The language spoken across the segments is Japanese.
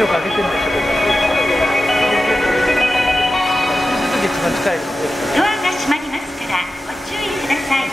ドアが閉まりますからご注意ください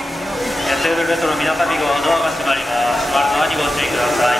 やってるレトロみなかみ号ドアが閉まりますまるドアにご注意ください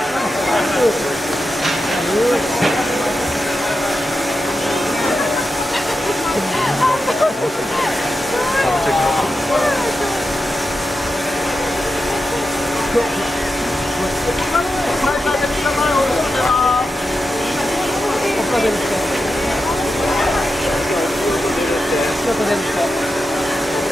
ことです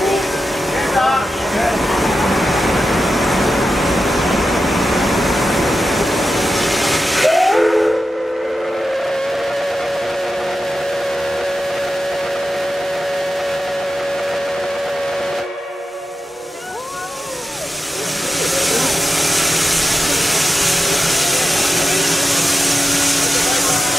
か？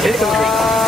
出てくる。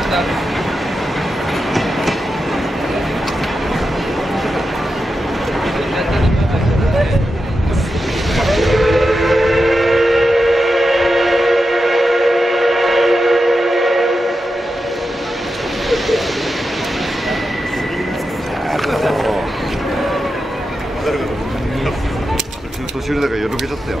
途中でだからよろけちゃったよ。